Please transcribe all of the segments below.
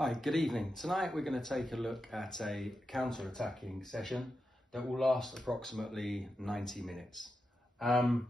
Hi, good evening. Tonight we're going to take a look at a counter-attacking session that will last approximately 90 minutes. Um,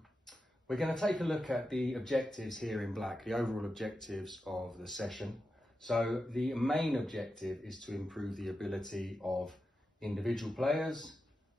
we're going to take a look at the objectives here in black, the overall objectives of the session. So the main objective is to improve the ability of individual players,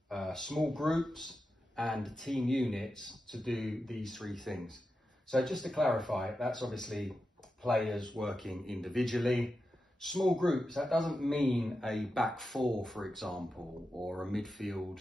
uh, small groups and team units to do these three things. So just to clarify, that's obviously players working individually, small groups, that doesn't mean a back four, for example, or a midfield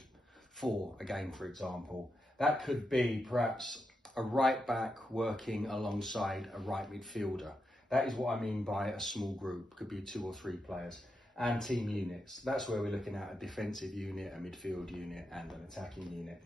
four again, for example. That could be perhaps a right back working alongside a right midfielder. That is what I mean by a small group, could be two or three players. And team units, that's where we're looking at a defensive unit, a midfield unit, and an attacking unit.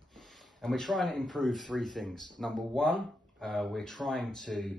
And we're trying to improve three things. Number one, uh, we're trying to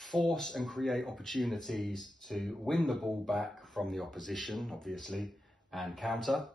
force and create opportunities to win the ball back from the opposition, obviously, and counter.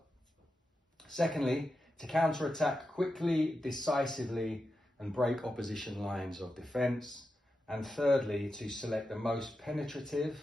Secondly, to counter attack quickly, decisively, and break opposition lines of defence. And thirdly, to select the most penetrative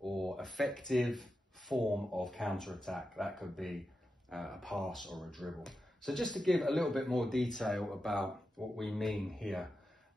or effective form of counter attack. That could be uh, a pass or a dribble. So just to give a little bit more detail about what we mean here.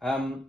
Um,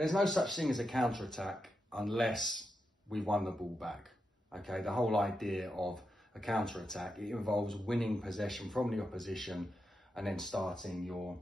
there's no such thing as a counter attack unless we won the ball back. Okay, the whole idea of a counter attack it involves winning possession from the opposition and then starting your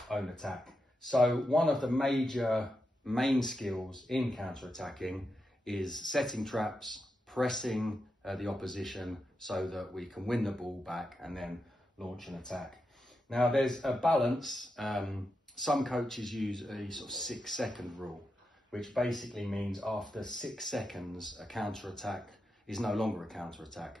own attack. So one of the major main skills in counter attacking is setting traps, pressing uh, the opposition so that we can win the ball back and then launch an attack. Now there's a balance um, some coaches use a sort of six second rule, which basically means after six seconds, a counter attack is no longer a counter attack.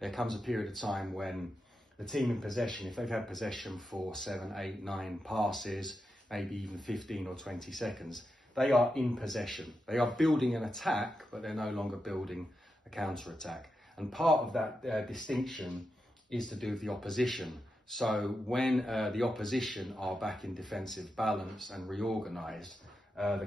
There comes a period of time when the team in possession, if they've had possession for seven, eight, nine passes, maybe even 15 or 20 seconds, they are in possession. They are building an attack, but they're no longer building a counter attack. And part of that uh, distinction is to do with the opposition. So when uh, the opposition are back in defensive balance and reorganised, uh, the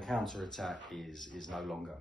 counter-attack is, is no longer.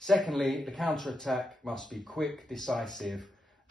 Secondly, the counter-attack must be quick, decisive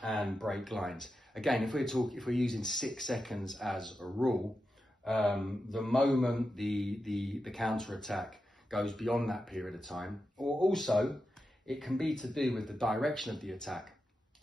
and break lines. Again, if we're talking, if we're using six seconds as a rule, um, the moment the, the, the counter-attack goes beyond that period of time, or also it can be to do with the direction of the attack.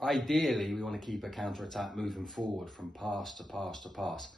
Ideally, we want to keep a counter attack moving forward from pass to pass to pass.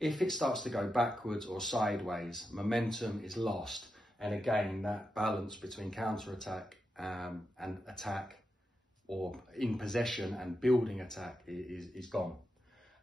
If it starts to go backwards or sideways, momentum is lost. And again, that balance between counter attack um, and attack or in possession and building attack is, is gone.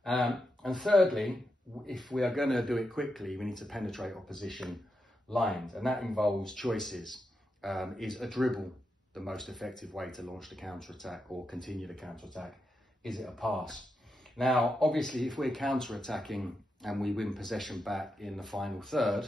Um, and thirdly, if we are going to do it quickly, we need to penetrate opposition lines. And that involves choices. Um, is a dribble the most effective way to launch the counter-attack or continue the counter-attack? Is it a pass? Now, obviously, if we're counter-attacking and we win possession back in the final third,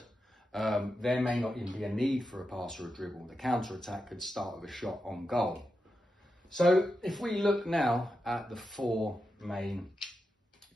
um, there may not even be a need for a pass or a dribble. The counter-attack could start with a shot on goal. So if we look now at the four main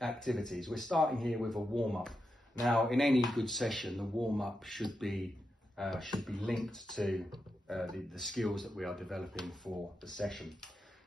activities, we're starting here with a warm-up. Now, in any good session, the warm-up should be uh, should be linked to uh, the, the skills that we are developing for the session.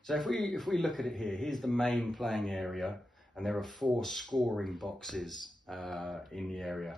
So if we, if we look at it here, here's the main playing area and there are four scoring boxes uh, in the area.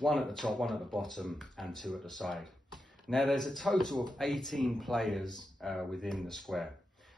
One at the top, one at the bottom and two at the side. Now there's a total of 18 players uh, within the square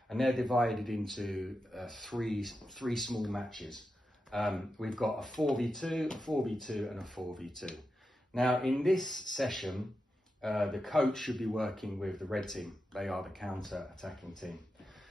and they're divided into uh, three, three small matches. Um, we've got a 4v2, a 4v2 and a 4v2. Now in this session, uh, the coach should be working with the red team. They are the counter attacking team.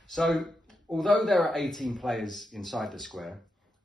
So although there are 18 players inside the square,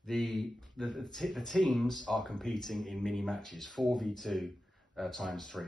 the, the, the, the teams are competing in mini matches, 4v2 uh, times 3.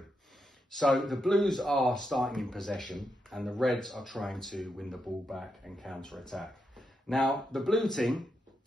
So the Blues are starting in possession and the Reds are trying to win the ball back and counter attack. Now, the blue team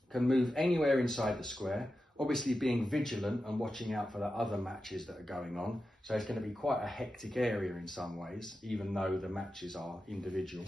can move anywhere inside the square obviously being vigilant and watching out for the other matches that are going on. So it's going to be quite a hectic area in some ways, even though the matches are individual.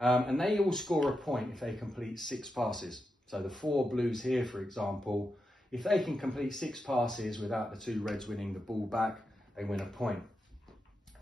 Um, and they all score a point if they complete six passes. So the four blues here, for example, if they can complete six passes without the two reds winning the ball back, they win a point.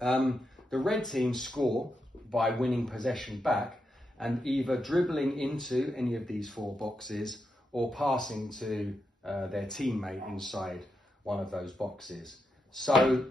Um, the red team score by winning possession back, and either dribbling into any of these four boxes or passing to uh, their teammate inside one of those boxes. So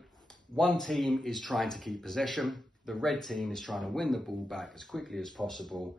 one team is trying to keep possession, the red team is trying to win the ball back as quickly as possible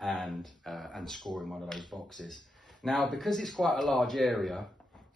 and, uh, and score in one of those boxes. Now, because it's quite a large area,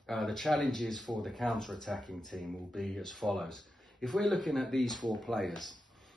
uh, the challenges for the counter-attacking team will be as follows. If we're looking at these four players,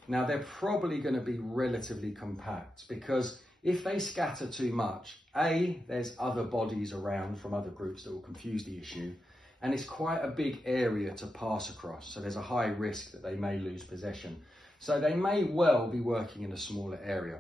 now they're probably going to be relatively compact because if they scatter too much, A, there's other bodies around from other groups that will confuse the issue, and it's quite a big area to pass across, so there's a high risk that they may lose possession. So they may well be working in a smaller area.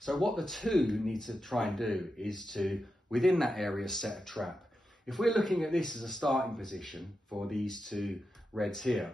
So what the two need to try and do is to, within that area, set a trap. If we're looking at this as a starting position for these two reds here,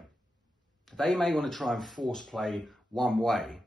they may want to try and force play one way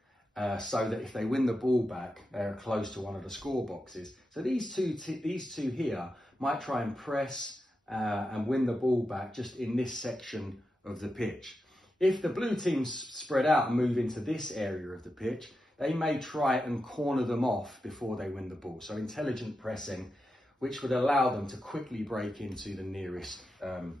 uh, so that if they win the ball back, they're close to one of the score boxes. So these two, these two here might try and press uh, and win the ball back just in this section of the pitch. If the blue teams spread out and move into this area of the pitch, they may try and corner them off before they win the ball. So intelligent pressing, which would allow them to quickly break into the nearest um,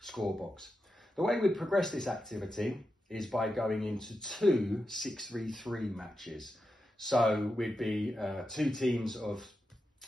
score box. The way we'd progress this activity is by going into two 6-3-3 matches. So we'd be uh, two teams of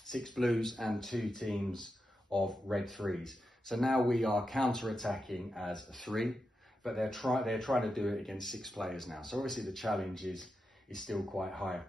six blues and two teams of red threes. So now we are counter-attacking as a three, but they're, try they're trying to do it against six players now. So obviously the challenge is, is still quite high.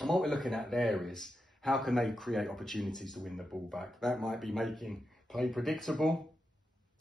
And what we're looking at there is how can they create opportunities to win the ball back? That might be making play predictable.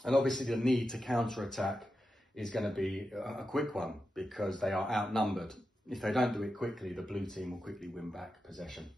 And obviously the need to counter-attack is going to be a, quick one because they are outnumbered. If they don't do it quickly, the blue team will quickly win back possession.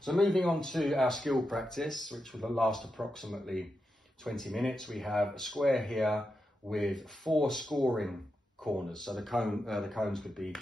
So moving on to our skill practice, which will last approximately 20 minutes. We have a square here with four scoring corners. So the cone, uh, the cones could be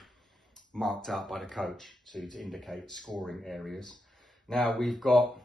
marked out by the coach to, to indicate scoring areas. Now we've got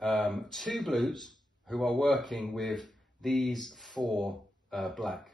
um, two blues who are working with these four uh, black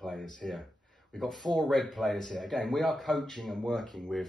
players here. We've got four red players here. Again, we are coaching and working with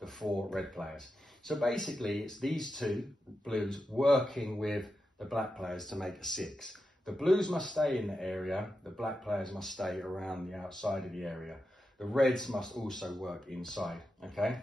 the four red players. So basically, it's these two blues working with the black players to make a six. The blues must stay in the area, the black players must stay around the outside of the area. The reds must also work inside, okay?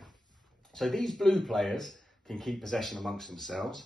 So these blue players can keep possession amongst themselves,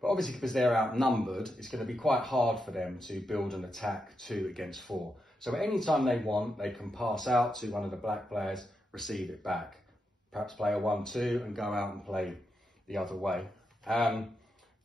but obviously because they're outnumbered, it's going to be quite hard for them to build an attack two against four. So any time they want, they can pass out to one of the black players, receive it back. Perhaps play a one-two and go out and play the other way. Um,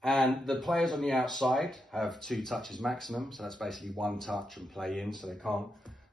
and the players on the outside have two touches maximum, so that's basically one touch and play in, so they can't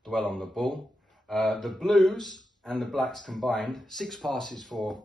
dwell on the ball. Uh, the blues and the blacks combined, six passes for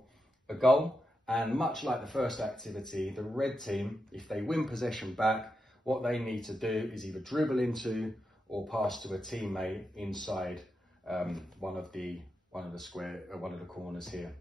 a goal, and much like the first activity, the red team, if they win possession back, what they need to do is either dribble into or pass to a teammate inside um, one of the one of the square uh, one of the corners here.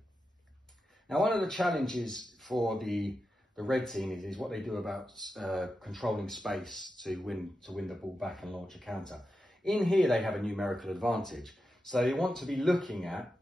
Now, one of the challenges for the the red team is, is what they do about uh, controlling space to win to win the ball back and launch a counter. In here, they have a numerical advantage, so they want to be looking at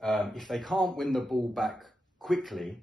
um, if they can't win the ball back quickly,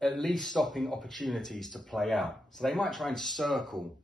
at least stopping opportunities to play out. So they might try and circle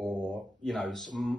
or you know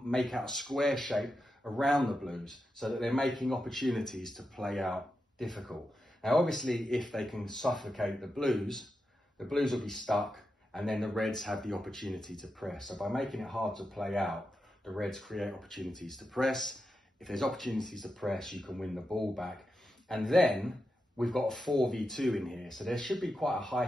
make out a square shape around the blues so that they're making opportunities to play out difficult. Now, obviously, if they can suffocate the blues, the blues will be stuck and then the reds have the opportunity to press. So by making it hard to play out, the reds create opportunities to press. If there's opportunities to press, you can win the ball back. And then we've got a 4v2 in here. So there should be quite a high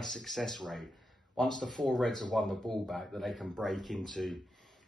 success rate once the four reds have won the ball back that they can break into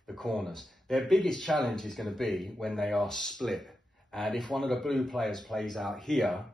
the corners. Their biggest challenge is going to be when they are split. And if one of the blue players plays out here,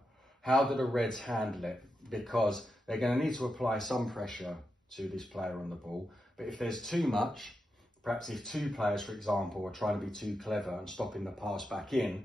how do the Reds handle it? Because they're going to need to apply some pressure to this player on the ball. But if there's too much, perhaps if two players, for example, are trying to be too clever and stopping the pass back in,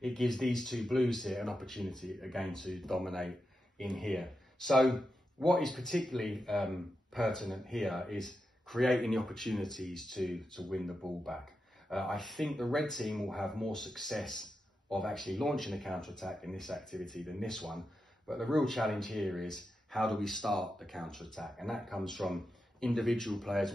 it gives these two blues here an opportunity again to dominate in here. So what is particularly um, pertinent here is creating the opportunities to, to win the ball back. Uh, I think the red team will have more success of actually launching a counter-attack in this activity than this one. But the real challenge here is how do we start the counter attack? And that comes from individual players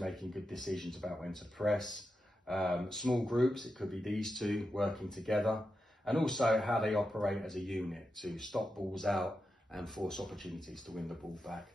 making good decisions about when to press, um, small groups, it could be these two working together, and also how they operate as a unit to stop balls out and force opportunities to win the ball back.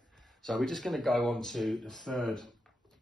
So we're just going to go on to the third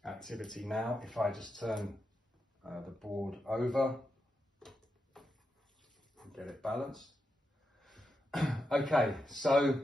activity now. If I just turn uh, the board over and get it balanced. okay, so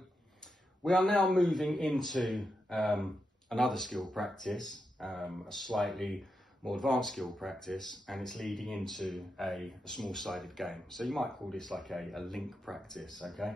we are now moving into um, another skill practice, um, a slightly more advanced skill practice, and it's leading into a, a small-sided game. So you might call this like a, a link practice, okay?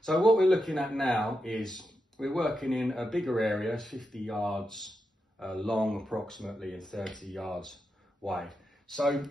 So what we're looking at now is we're working in a bigger area, 50 yards uh, long approximately and 30 yards wide. So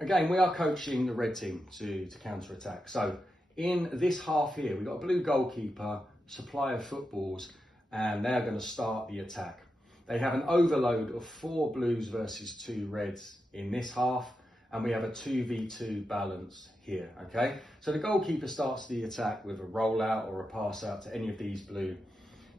again, we are coaching the red team to, to counter attack. So in this half here, we've got a blue goalkeeper, supply of footballs, and they're going to start the attack. They have an overload of four blues versus two reds in this half, and we have a 2v2 balance here, okay? So the goalkeeper starts the attack with a rollout or a pass out to any of these blue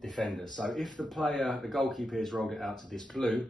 defenders. So if the player, the goalkeeper has rolled it out to this blue,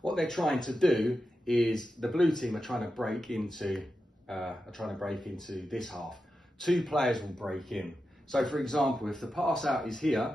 what they're trying to do is the blue team are trying to break into uh, are trying to break into this half. Two players will break in. So for example, if the pass out is here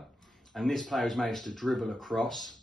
and this player has managed to dribble across,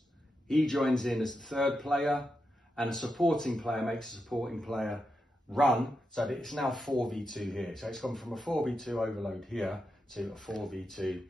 he joins in as the third player and a supporting player makes a supporting player run. So it's now 4v2 here. So it's gone from a 4v2 overload here to a 4v2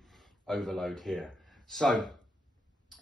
overload here. So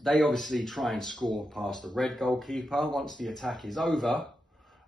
they obviously try and score past the red goalkeeper. Once the attack is over,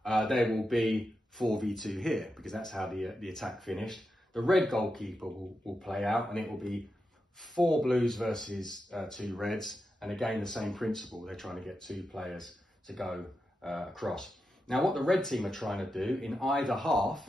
uh, there will be 4v2 here because that's how the, the attack finished. The red goalkeeper will, will play out and it will be four blues versus uh, two reds. And again, the same principle. They're trying to get two players to go uh, across. Now, what the red team are trying to do in either half,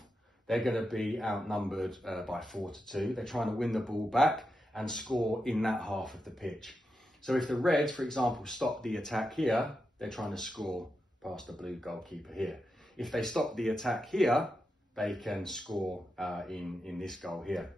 they're going to be outnumbered uh, by four to two. They're trying to win the ball back and score in that half of the pitch. So if the Reds, for example, stop the attack here, they're trying to score past the blue goalkeeper here. If they stop the attack here, they can score uh, in, in this goal here.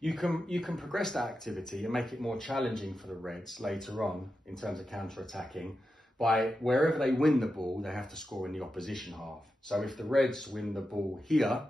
You can, you can progress that activity and make it more challenging for the Reds later on in terms of counter-attacking by wherever they win the ball, they have to score in the opposition half. So if the Reds win the ball here,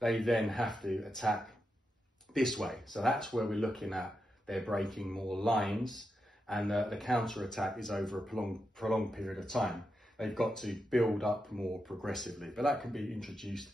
they then have to attack this way. So that's where we're looking at they're breaking more lines and the counter attack is over a prolonged, prolonged period of time. They've got to build up more progressively, but that can be introduced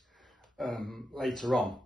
um, later on.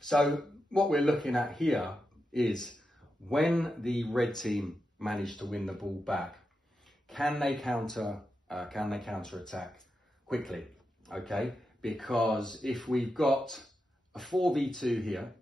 So what we're looking at here is when the red team manage to win the ball back, can they counter? Uh, can they counter attack quickly? Okay, because if we've got a 4v2 here,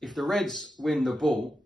if the Reds win the ball,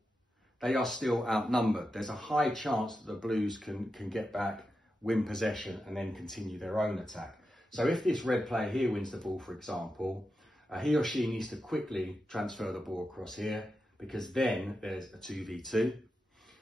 they are still outnumbered. There's a high chance that the Blues can, can get back, win possession, and then continue their own attack. So if this red player here wins the ball, for example, uh, he or she needs to quickly transfer the ball across here because then there's a 2v2.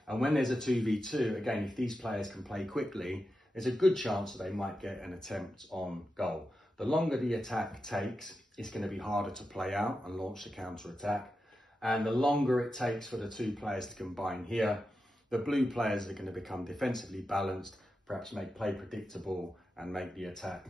And when there's a 2v2, again, if these players can play quickly, there's a good chance that they might get an attempt on goal. The longer the attack takes, it's going to be harder to play out and launch the counter attack. And the longer it takes for the two players to combine here, the blue players are going to become defensively balanced, perhaps make play predictable and make the attack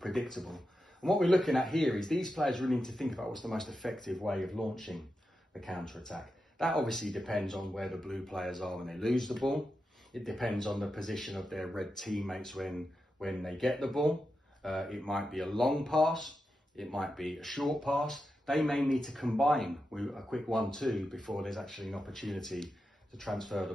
predictable. And what we're looking at here is these players really need to think about what's the most effective way of launching the counter attack. That obviously depends on where the blue players are when they lose the ball. It depends on the position of their red teammates when, when they get the ball. Uh, it might be a long pass. It might be a short pass they may need to combine with a quick one-two before there's actually an opportunity to transfer the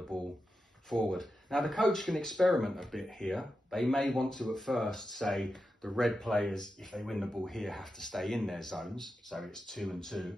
ball forward. Now the coach can experiment a bit here. They may want to at first say the red players, if they win the ball here, have to stay in their zones, so it's two and two.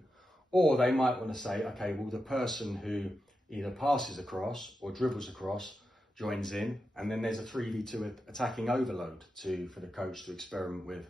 Or they might want to say, okay, well the person who either passes across or dribbles across joins in, and then there's a 3v2 attacking overload to for the coach to experiment with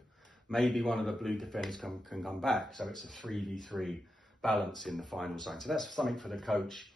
maybe one of the blue defenders can, can come back. So it's a 3v3 balance in the final zone. So that's something for the coach,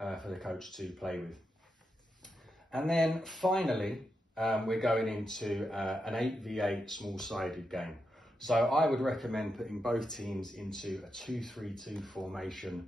uh, for the coach to play with. And then finally, um, we're going into uh, an 8v8 small-sided game. So I would recommend putting both teams into a 2-3-2 formation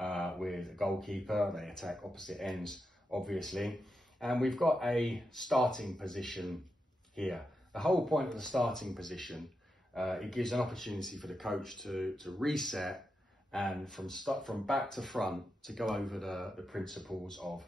uh, with a goalkeeper. They attack opposite ends, obviously. And we've got a starting position here. The whole point of the starting position, uh, it gives an opportunity for the coach to, to reset and from start from back to front to go over the, the principles of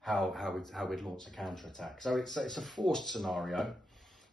how how we'd, how we'd launch a counter attack. So it's it's a forced scenario.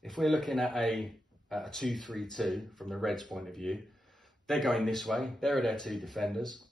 If we're looking at a a two three two from the Reds' point of view, they're going this way. There are their two defenders.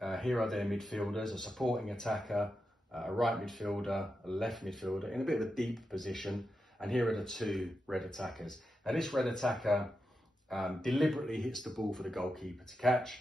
Uh, here are their midfielders, a supporting attacker, uh, a right midfielder, a left midfielder in a bit of a deep position. And here are the two red attackers. Now this red attacker um, deliberately hits the ball for the goalkeeper to catch,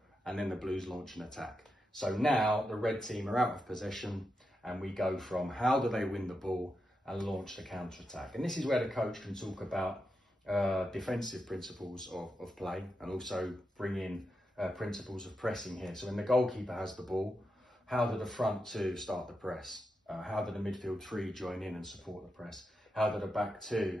and then the Blues launch an attack. So now the red team are out of possession, and we go from how do they win the ball and launch the counter attack. And this is where the coach can talk about uh, defensive principles of, of play and also bring in uh, principles of pressing here. So when the goalkeeper has the ball, how do the front two start the press? Uh, how do the midfield three join in and support the press? How do the back two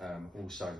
um, also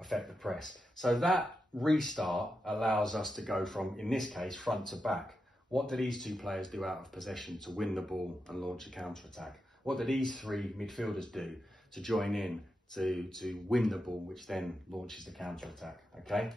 affect the press? So that restart allows us to go from, in this case, front to back. What do these two players do out of possession to win the ball and launch a counter attack? What do these three midfielders do to join in to, to win the ball, which then launches the counter attack? Okay,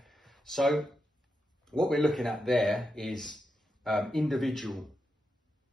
so what we're looking at there is um, individual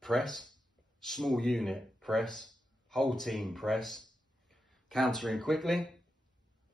press, small unit press, whole team press, countering quickly,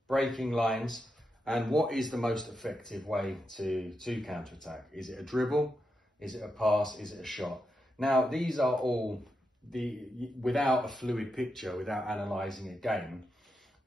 breaking lines, and what is the most effective way to, to counter attack? Is it a dribble? Is it a pass? Is it a shot? Now, these are all the without a fluid picture, without analysing a game,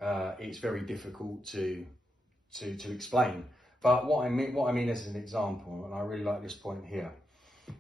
uh, it's very difficult to to to explain. But what I mean, what I mean as an example, and I really like this point here.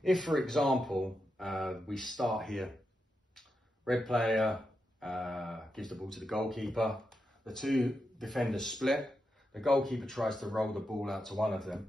If, for example, uh, we start here, red player uh, gives the ball to the goalkeeper, the two defenders split, the goalkeeper tries to roll the ball out to one of them,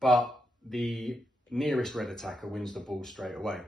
but the nearest red attacker wins the ball straight away.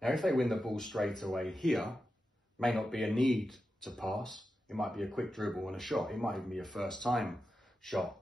Now, if they win the ball straight away here, may not be a need to pass. It might be a quick dribble and a shot. It might even be a first time shot.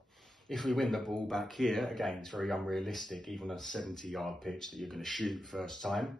If we win the ball back here, again, it's very unrealistic, even a 70 yard pitch that you're going to shoot first time.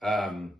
Um,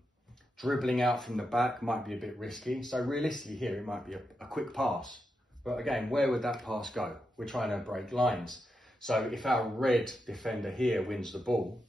dribbling out from the back might be a bit risky. So realistically here, it might be a, a quick pass. But again, where would that pass go? We're trying to break lines. So if our red defender here wins the ball,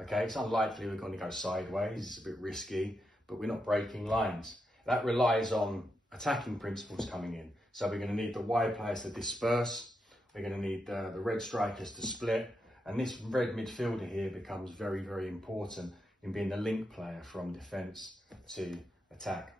okay, it's unlikely we're going to go sideways. It's a bit risky, but we're not breaking lines. That relies on attacking principles coming in. So we're going to need the wide players to disperse we're going to need uh, the red strikers to split. And this red midfielder here becomes very, very important in being the link player from defence to attack.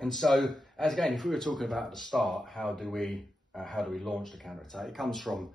And so, as again, if we were talking about at the start, how do we uh, how do we launch the counter attack? It comes from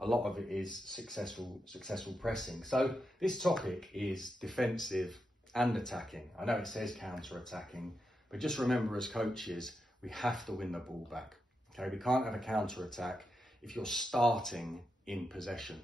a lot of it is successful successful pressing. So this topic is defensive and attacking. I know it says counter attacking, but just remember as coaches, we have to win the ball back. Okay, we can't have a counter attack if you're starting in possession.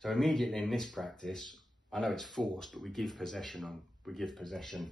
So immediately in this practice, I know it's forced, but we give possession on we give possession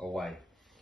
away.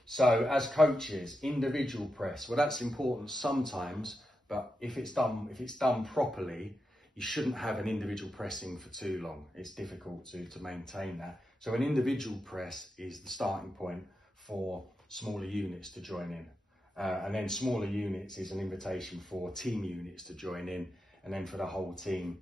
So as coaches, individual press, well that's important sometimes, but if it's done if it's done properly, you shouldn't have an individual pressing for too long. It's difficult to, to maintain that. So an individual press is the starting point for smaller units to join in. Uh, and then smaller units is an invitation for team units to join in and then for the whole team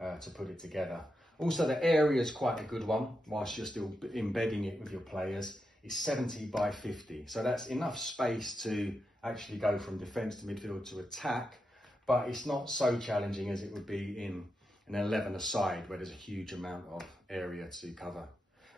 uh, to put it together. Also, the area is quite a good one whilst you're still embedding it with your players. It's 70 by 50. So that's enough space to actually go from defence to midfield to attack, but it's not so challenging as it would be in an 11 aside where there's a huge amount of area to cover.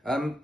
Um,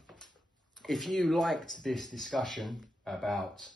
if you liked this discussion about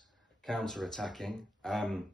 counter-attacking. Um,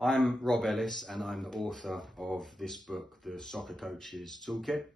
I'm Rob Ellis and I'm the author of this book, The Soccer Coach's Toolkit.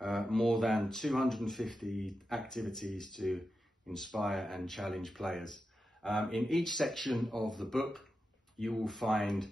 Uh, more than 250 activities to inspire and challenge players. Um, in each section of the book, you will find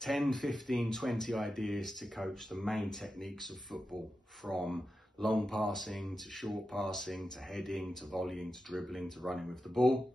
10, 15, 20 ideas to coach the main techniques of football from long passing to short passing to heading to volleying to dribbling to running with the ball.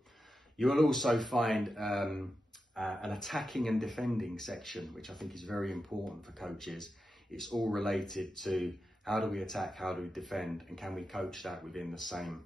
You will also find um, uh, an attacking and defending section, which I think is very important for coaches. It's all related to how do we attack, how do we defend, and can we coach that within the same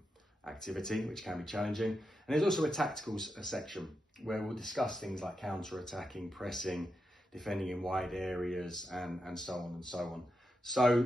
activity, which can be challenging. And there's also a tactical section where we'll discuss things like counter-attacking, pressing, defending in wide areas, and, and so on and so on. So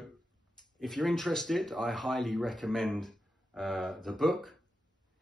if you're interested, I highly recommend uh, the book.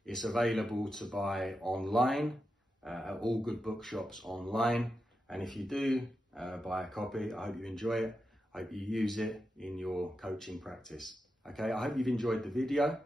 It's available to buy online uh, at all good bookshops online. And if you do uh, buy a copy, I hope you enjoy it. Hope you use it in your coaching practice. Okay, I hope you've enjoyed the video.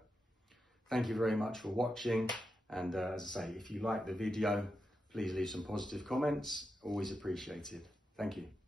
Thank you very much for watching. And uh, as I say, if you like the video, please leave some positive comments. Always appreciated. Thank you.